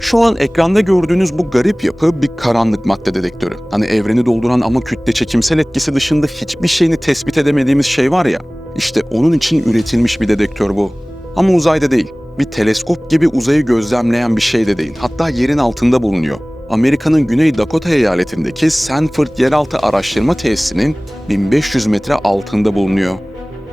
Şu an ekranda gördüğünüz bu garip yapı bir karanlık madde dedektörü. Hani evreni dolduran ama kütle çekimsel etkisi dışında hiçbir şeyini tespit edemediğimiz şey var ya, işte onun için üretilmiş bir dedektör bu. Ama uzayda değil, bir teleskop gibi uzayı gözlemleyen bir şey de değil. Hatta yerin altında bulunuyor. Amerika'nın Güney Dakota eyaletindeki Sanford Yeraltı Araştırma Tesisi'nin 1500 metre altında bulunuyor.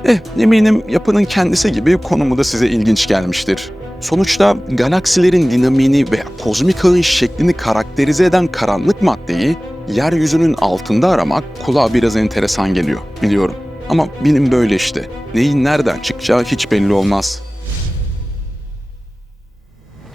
Eh, eminim yapının kendisi gibi konumu da size ilginç gelmiştir. Sonuçta galaksilerin dinamiğini veya kozmik ağın şeklini karakterize eden karanlık maddeyi yeryüzünün altında aramak kulağa biraz enteresan geliyor, biliyorum. Ama bilim böyle işte. Neyin nereden çıkacağı hiç belli olmaz.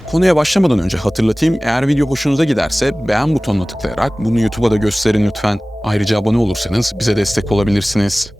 Konuya başlamadan önce hatırlatayım, eğer video hoşunuza giderse beğen butonuna tıklayarak bunu YouTube'a da gösterin lütfen. Ayrıca abone olursanız bize destek olabilirsiniz.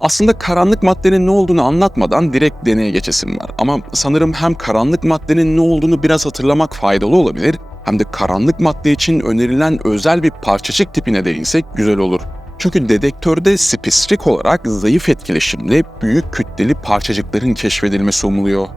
Aslında karanlık maddenin ne olduğunu anlatmadan direkt deneye geçesim var. Ama sanırım hem karanlık maddenin ne olduğunu biraz hatırlamak faydalı olabilir, hem de karanlık madde için önerilen özel bir parçacık tipine değinsek güzel olur. Çünkü dedektörde spesifik olarak zayıf etkileşimli büyük kütleli parçacıkların keşfedilmesi umuluyor.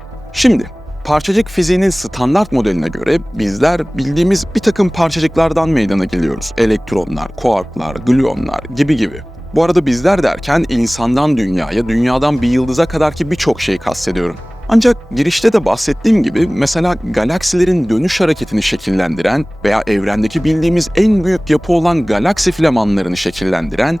Şimdi, parçacık fiziğinin standart modeline göre bizler bildiğimiz bir takım parçacıklardan meydana geliyoruz. Elektronlar, kuarklar, gluonlar gibi gibi. Bu arada bizler derken insandan dünyaya, dünyadan bir yıldıza kadarki birçok şeyi kastediyorum. Ancak girişte de bahsettiğim gibi mesela galaksilerin dönüş hareketini şekillendiren veya evrendeki bildiğimiz en büyük yapı olan galaksi filamanlarını şekillendiren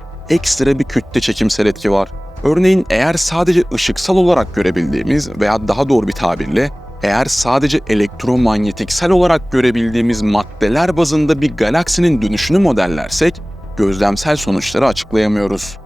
ekstra bir kütle çekimsel etki var. Örneğin eğer sadece ışıksal olarak görebildiğimiz veya daha doğru bir tabirle eğer sadece elektromanyetiksel olarak görebildiğimiz maddeler bazında bir galaksinin dönüşünü modellersek gözlemsel sonuçları açıklayamıyoruz.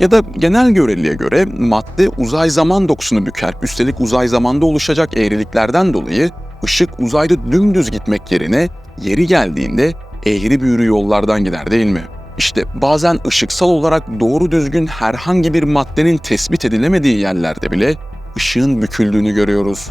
Ya da genel göreliye göre madde uzay zaman dokusunu büker. Üstelik uzay zamanda oluşacak eğriliklerden dolayı ışık uzayda dümdüz gitmek yerine yeri geldiğinde eğri büğrü yollardan gider değil mi? İşte bazen ışıksal olarak doğru düzgün herhangi bir maddenin tespit edilemediği yerlerde bile ışığın büküldüğünü görüyoruz.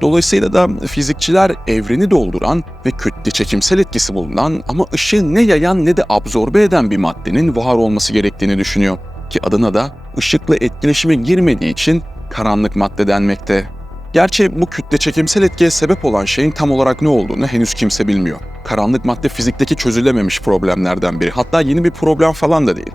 Dolayısıyla da fizikçiler evreni dolduran ve kütle çekimsel etkisi bulunan ama ışığı ne yayan ne de absorbe eden bir maddenin var olması gerektiğini düşünüyor ki adına da ışıkla etkileşime girmediği için karanlık madde denmekte. Gerçi bu kütle çekimsel etkiye sebep olan şeyin tam olarak ne olduğunu henüz kimse bilmiyor. Karanlık madde fizikteki çözülememiş problemlerden biri. Hatta yeni bir problem falan da değil.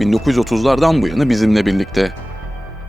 1930'lardan bu yana bizimle birlikte.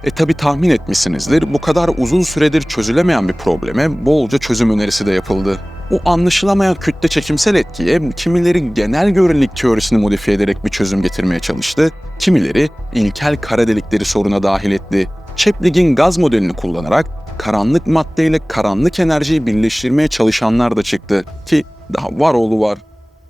E tabi tahmin etmişsinizdir, bu kadar uzun süredir çözülemeyen bir probleme bolca çözüm önerisi de yapıldı. O anlaşılamayan kütle çekimsel etkiye kimileri genel görelilik teorisini modifiye ederek bir çözüm getirmeye çalıştı, kimileri ilkel kara delikleri soruna dahil etti. Cheplig'in gaz modelini kullanarak karanlık maddeyle karanlık enerjiyi birleştirmeye çalışanlar da çıktı ki daha var oğlu var.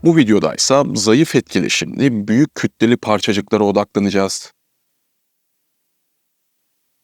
Bu videoda ise zayıf etkileşimli büyük kütleli parçacıklara odaklanacağız.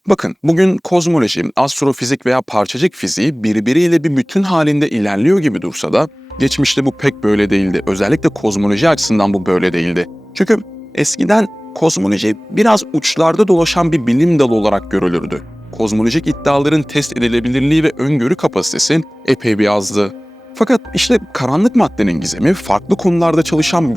Bakın bugün kozmoloji, astrofizik veya parçacık fiziği birbiriyle bir bütün halinde ilerliyor gibi dursa da geçmişte bu pek böyle değildi. Özellikle kozmoloji açısından bu böyle değildi. Çünkü eskiden kozmoloji biraz uçlarda dolaşan bir bilim dalı olarak görülürdü. Kozmolojik iddiaların test edilebilirliği ve öngörü kapasitesi epey bir azdı. Fakat işte karanlık maddenin gizemi farklı konularda çalışan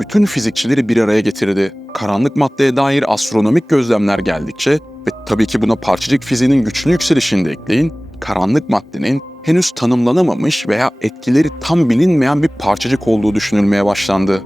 bütün fizikçileri bir araya getirdi. Karanlık maddeye dair astronomik gözlemler geldikçe ve tabii ki buna parçacık fiziğinin güçlü yükselişini de ekleyin, karanlık maddenin henüz tanımlanamamış veya etkileri tam bilinmeyen bir parçacık olduğu düşünülmeye başlandı.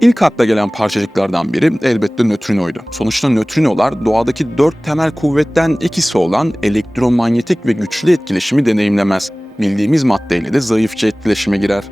İlk akla gelen parçacıklardan biri elbette nötrinoydu. Sonuçta nötrinolar doğadaki dört temel kuvvetten ikisi olan elektromanyetik ve güçlü etkileşimi deneyimlemez. Bildiğimiz maddeyle de zayıfça etkileşime girer.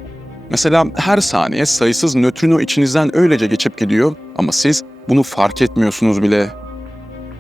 Mesela her saniye sayısız nötrino içinizden öylece geçip gidiyor ama siz bunu fark etmiyorsunuz bile.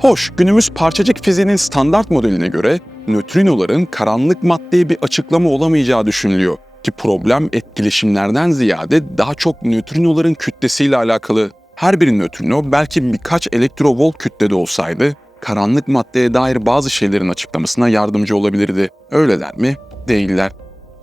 Hoş, günümüz parçacık fiziğinin standart modeline göre nötrinoların karanlık maddeye bir açıklama olamayacağı düşünülüyor ki problem etkileşimlerden ziyade daha çok nötrinoların kütlesiyle alakalı. Her bir nötrino belki birkaç elektrovolt kütlede olsaydı karanlık maddeye dair bazı şeylerin açıklamasına yardımcı olabilirdi. Öyleler mi? Değiller.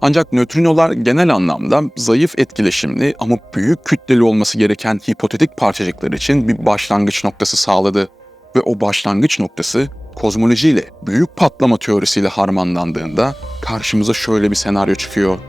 Ancak nötrinolar genel anlamda zayıf etkileşimli ama büyük kütleli olması gereken hipotetik parçacıklar için bir başlangıç noktası sağladı. Ve o başlangıç noktası kozmolojiyle büyük patlama teorisiyle harmanlandığında karşımıza şöyle bir senaryo çıkıyor.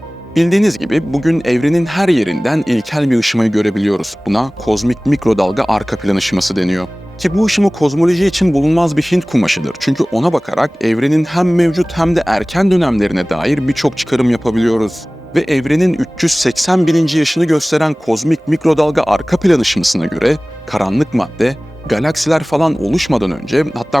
Bildiğiniz gibi bugün evrenin her yerinden ilkel bir ışımayı görebiliyoruz. Buna kozmik mikrodalga arka plan ışıması deniyor. Ki bu ışıma kozmoloji için bulunmaz bir Hint kumaşıdır. Çünkü ona bakarak evrenin hem mevcut hem de erken dönemlerine dair birçok çıkarım yapabiliyoruz. Ve evrenin 380 bininci yaşını gösteren kozmik mikrodalga arka plan ışımasına göre karanlık madde, galaksiler falan oluşmadan önce hatta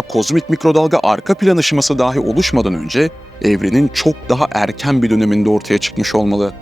kozmik mikrodalga arka plan ışıması dahi oluşmadan önce evrenin çok daha erken bir döneminde ortaya çıkmış olmalı.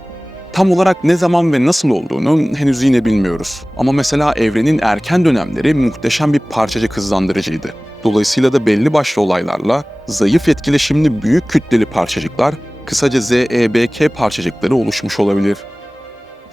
Tam olarak ne zaman ve nasıl olduğunu henüz yine bilmiyoruz. Ama mesela evrenin erken dönemleri muhteşem bir parçacık hızlandırıcıydı. Dolayısıyla da belli başlı olaylarla zayıf etkileşimli büyük kütleli parçacıklar, kısaca ZEBK parçacıkları oluşmuş olabilir.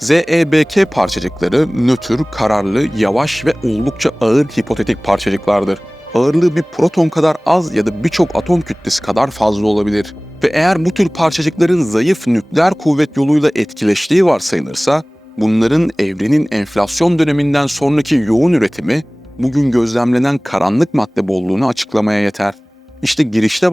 ZEBK parçacıkları nötr, kararlı, yavaş ve oldukça ağır hipotetik parçacıklardır. Ağırlığı bir proton kadar az ya da birçok atom kütlesi kadar fazla olabilir. Ve eğer bu tür parçacıkların zayıf nükleer kuvvet yoluyla etkileştiği varsayılırsa, bunların evrenin enflasyon döneminden sonraki yoğun üretimi bugün gözlemlenen karanlık madde bolluğunu açıklamaya yeter. İşte girişte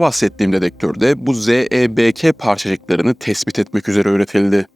bahsettiğim dedektörde bu ZEBK parçacıklarını tespit etmek üzere üretildi.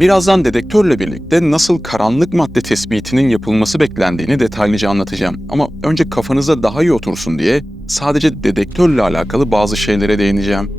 Birazdan dedektörle birlikte nasıl karanlık madde tespitinin yapılması beklendiğini detaylıca anlatacağım. Ama önce kafanıza daha iyi otursun diye sadece dedektörle alakalı bazı şeylere değineceğim.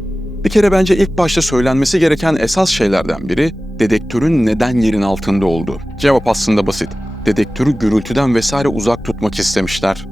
Bir kere bence ilk başta söylenmesi gereken esas şeylerden biri dedektörün neden yerin altında olduğu. Cevap aslında basit. Dedektörü gürültüden vesaire uzak tutmak istemişler.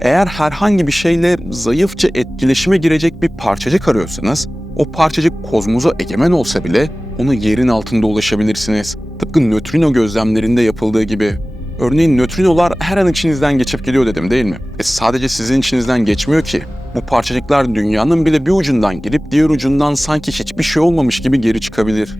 Eğer herhangi bir şeyle zayıfça etkileşime girecek bir parçacık arıyorsanız, o parçacık kozmoza egemen olsa bile onu yerin altında ulaşabilirsiniz. Tıpkı nötrino gözlemlerinde yapıldığı gibi. Örneğin nötrinolar her an içinizden geçip gidiyor dedim değil mi? E sadece sizin içinizden geçmiyor ki. Bu parçacıklar dünyanın bile bir ucundan girip diğer ucundan sanki hiçbir şey olmamış gibi geri çıkabilir.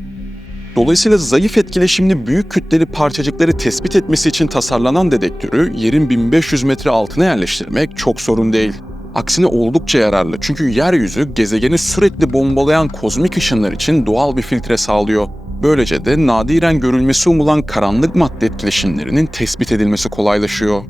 Dolayısıyla zayıf etkileşimli büyük kütleli parçacıkları tespit etmesi için tasarlanan dedektörü yerin 1500 metre altına yerleştirmek çok sorun değil. Aksine oldukça yararlı çünkü yeryüzü gezegeni sürekli bombalayan kozmik ışınlar için doğal bir filtre sağlıyor. Böylece de nadiren görülmesi umulan karanlık madde etkileşimlerinin tespit edilmesi kolaylaşıyor.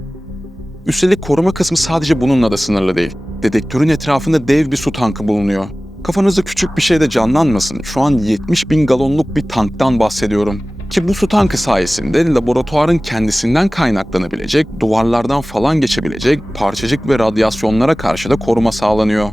Üstelik koruma kısmı sadece bununla da sınırlı değil. Dedektörün etrafında dev bir su tankı bulunuyor. Kafanızda küçük bir şey de canlanmasın. Şu an 70 bin galonluk bir tanktan bahsediyorum. Ki bu su tankı sayesinde laboratuvarın kendisinden kaynaklanabilecek, duvarlardan falan geçebilecek parçacık ve radyasyonlara karşı da koruma sağlanıyor.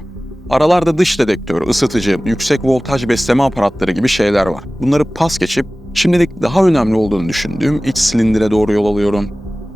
Aralarda dış dedektör, ısıtıcı, yüksek voltaj besleme aparatları gibi şeyler var. Bunları pas geçip şimdilik daha önemli olduğunu düşündüğüm iç silindire doğru yol alıyorum.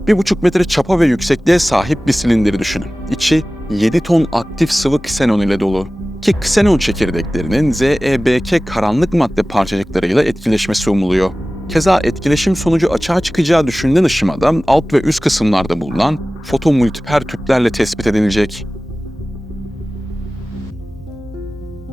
1,5 metre çapa ve yüksekliğe sahip bir silindiri düşünün. İçi 7 ton aktif sıvı ksenon ile dolu. Ki ksenon çekirdeklerinin ZEBK karanlık madde parçacıklarıyla etkileşmesi umuluyor. Keza etkileşim sonucu açığa çıkacağı düşünülen ışımada alt ve üst kısımlarda bulunan fotomultiper tüplerle tespit edilecek.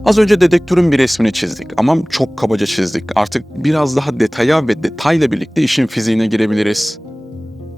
Az önce dedektörün bir resmini çizdik ama çok kabaca çizdik. Artık biraz daha detaya ve detayla birlikte işin fiziğine girebiliriz.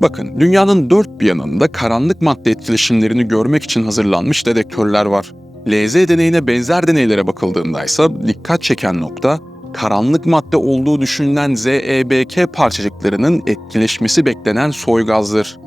Bakın, dünyanın dört bir yanında karanlık madde etkileşimlerini görmek için hazırlanmış dedektörler var. LZ deneyine benzer deneylere bakıldığında ise dikkat çeken nokta, karanlık madde olduğu düşünülen ZEBK parçacıklarının etkileşmesi beklenen soy gazdır.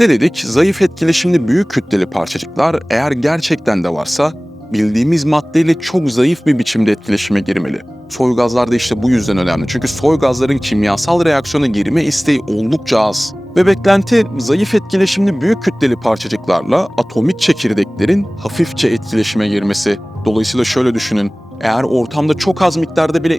Ne dedik? Zayıf etkileşimli büyük kütleli parçacıklar eğer gerçekten de varsa bildiğimiz maddeyle çok zayıf bir biçimde etkileşime girmeli. Soy gazlar da işte bu yüzden önemli. Çünkü soy gazların kimyasal reaksiyona girme isteği oldukça az. Ve beklenti zayıf etkileşimli büyük kütleli parçacıklarla atomik çekirdeklerin hafifçe etkileşime girmesi. Dolayısıyla şöyle düşünün. Eğer ortamda çok az miktarda bile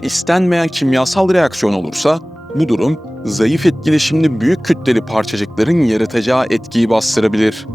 istenmeyen kimyasal reaksiyon olursa bu durum zayıf etkileşimli büyük kütleli parçacıkların yaratacağı etkiyi bastırabilir.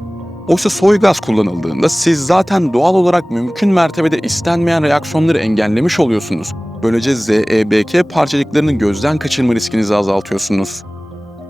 Oysa soy gaz kullanıldığında siz zaten doğal olarak mümkün mertebede istenmeyen reaksiyonları engellemiş oluyorsunuz. Böylece ZEBK parçacıklarını gözden kaçırma riskinizi azaltıyorsunuz.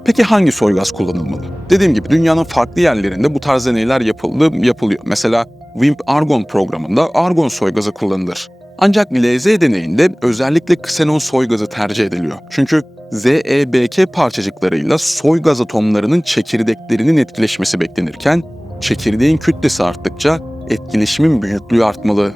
Peki hangi soy gaz kullanılmalı? Dediğim gibi dünyanın farklı yerlerinde bu tarz deneyler yapıldı, yapılıyor. Mesela WIMP Argon programında argon soy gazı kullanılır. Ancak LZ deneyinde özellikle ksenon soy tercih ediliyor. Çünkü ZEBK parçacıklarıyla soy gaz atomlarının çekirdeklerinin etkileşmesi beklenirken çekirdeğin kütlesi arttıkça etkileşimin büyüklüğü artmalı.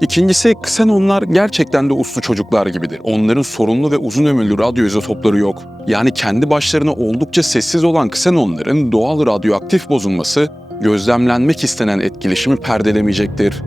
İkincisi, ksenonlar gerçekten de uslu çocuklar gibidir. Onların sorunlu ve uzun ömürlü radyo izotopları yok. Yani kendi başlarına oldukça sessiz olan ksenonların doğal radyoaktif bozulması gözlemlenmek istenen etkileşimi perdelemeyecektir.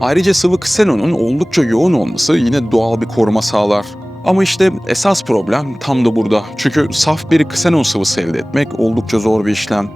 Ayrıca sıvı ksenonun oldukça yoğun olması yine doğal bir koruma sağlar. Ama işte esas problem tam da burada. Çünkü saf bir ksenon sıvısı elde etmek oldukça zor bir işlem.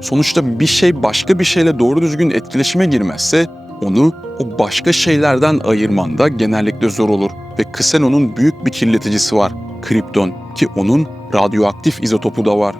Sonuçta bir şey başka bir şeyle doğru düzgün etkileşime girmezse onu o başka şeylerden ayırman da genellikle zor olur. Ve ksenonun büyük bir kirleticisi var. Kripton ki onun radyoaktif izotopu da var.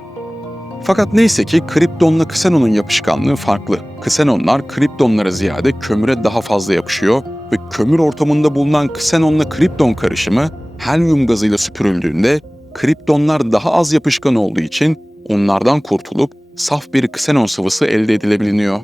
Fakat neyse ki kriptonla ksenonun yapışkanlığı farklı. Ksenonlar kriptonlara ziyade kömüre daha fazla yapışıyor ve kömür ortamında bulunan ksenonla kripton karışımı helyum gazıyla süpürüldüğünde kriptonlar daha az yapışkan olduğu için onlardan kurtulup saf bir ksenon sıvısı elde edilebiliyor.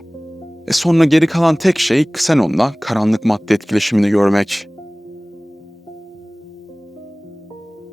E sonra geri kalan tek şey ksenonla karanlık madde etkileşimini görmek.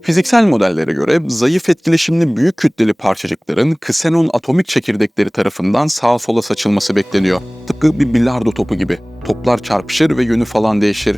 Fiziksel modellere göre zayıf etkileşimli büyük kütleli parçacıkların ksenon atomik çekirdekleri tarafından sağa sola saçılması bekleniyor. Tıpkı bir bilardo topu gibi. Toplar çarpışır ve yönü falan değişir.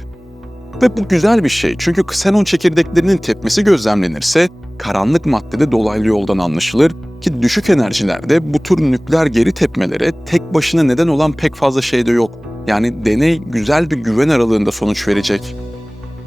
Ve bu güzel bir şey çünkü ksenon çekirdeklerinin tepmesi gözlemlenirse karanlık maddede dolaylı yoldan anlaşılır ki düşük enerjilerde bu tür nükleer geri tepmelere tek başına neden olan pek fazla şey de yok. Yani deney güzel bir güven aralığında sonuç verecek.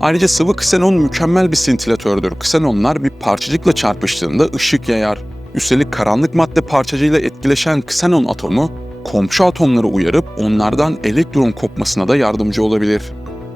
Ayrıca sıvı ksenon mükemmel bir sintilatördür. Ksenonlar bir parçacıkla çarpıştığında ışık yayar. Üstelik karanlık madde parçacığıyla etkileşen ksenon atomu komşu atomları uyarıp onlardan elektron kopmasına da yardımcı olabilir.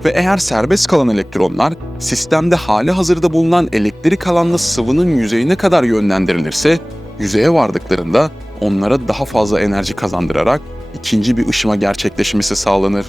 Ve eğer serbest kalan elektronlar sistemde hali hazırda bulunan elektrik alanlı sıvının yüzeyine kadar yönlendirilirse yüzeye vardıklarında onlara daha fazla enerji kazandırarak ikinci bir ışıma gerçekleşmesi sağlanır.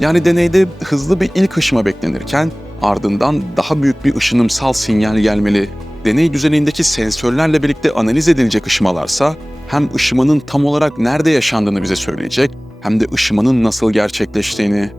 Yani deneyde hızlı bir ilk ışıma beklenirken ardından daha büyük bir ışınımsal sinyal gelmeli. Deney düzenindeki sensörlerle birlikte analiz edilecek ışımalarsa hem ışımanın tam olarak nerede yaşandığını bize söyleyecek hem de ışımanın nasıl gerçekleştiğini.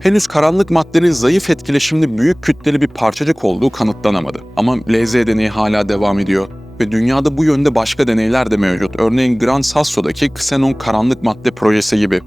Henüz karanlık maddenin zayıf etkileşimli büyük kütleli bir parçacık olduğu kanıtlanamadı. Ama LZ deneyi hala devam ediyor ve dünyada bu yönde başka deneyler de mevcut. Örneğin Gran Sasso'daki Xenon karanlık madde projesi gibi.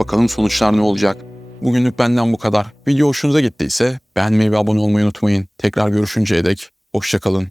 Bakalım sonuçlar ne olacak? Bugünlük benden bu kadar. Video hoşunuza gittiyse beğenmeyi ve abone olmayı unutmayın. Tekrar görüşünceye dek hoşçakalın.